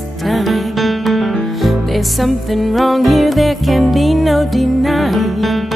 the time. There's something wrong here, there can be no denying.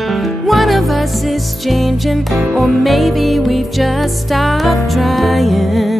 One of us is changing, or maybe we've just stopped trying.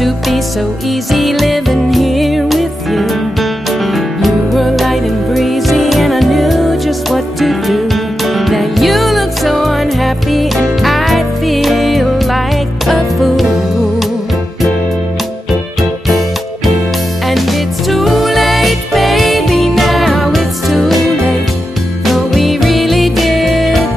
to be so easy living.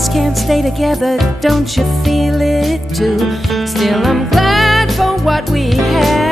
us can't stay together, don't you feel it too? Still, I'm glad for what we have.